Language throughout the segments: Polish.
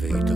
vita.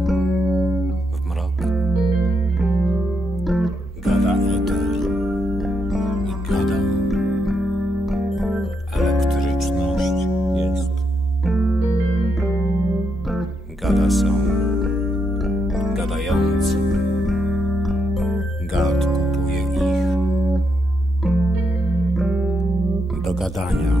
Gadania.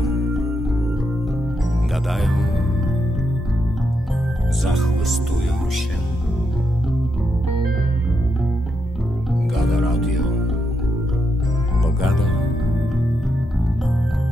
Gadają, zachłystują się. Gada radio, bo gada.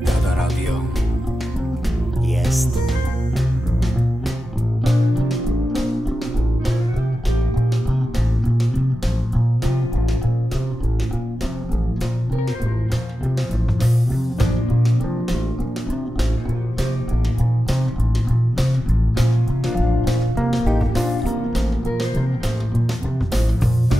Gada radio jest.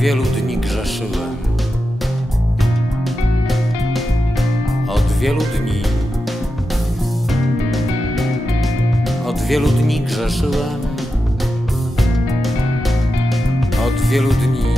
Wielu dni grzeszyłem. Od wielu dni. Od wielu dni grzeszyłem. Od wielu dni.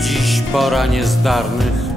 Dziś pora niezdarnych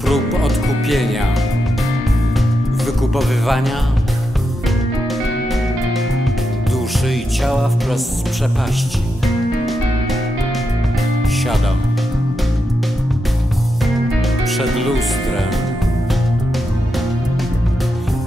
prób odkupienia, wykupowywania ciała wprost z przepaści. Siadam przed lustrem.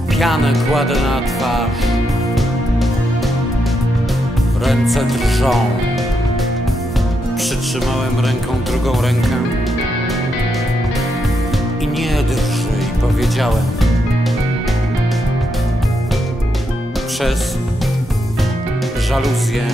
Pianę kładę na twarz. Ręce drżą. Przytrzymałem ręką drugą rękę. I nie drży, i powiedziałem. Przez żaluzję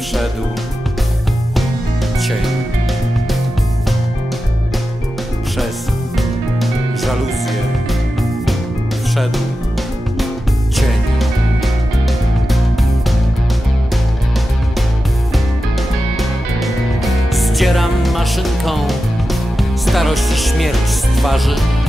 wszedł cień. Przez żaluzję wszedł cień. Zdzieram maszynką starość i śmierć z twarzy.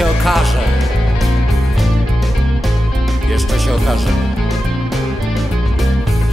Się okaże. Jeszcze się okaże.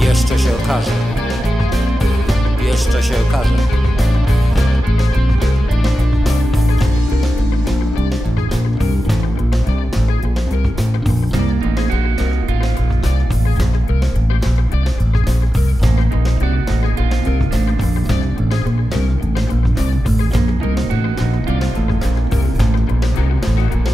Jeszcze się okaże. Jeszcze się okaże.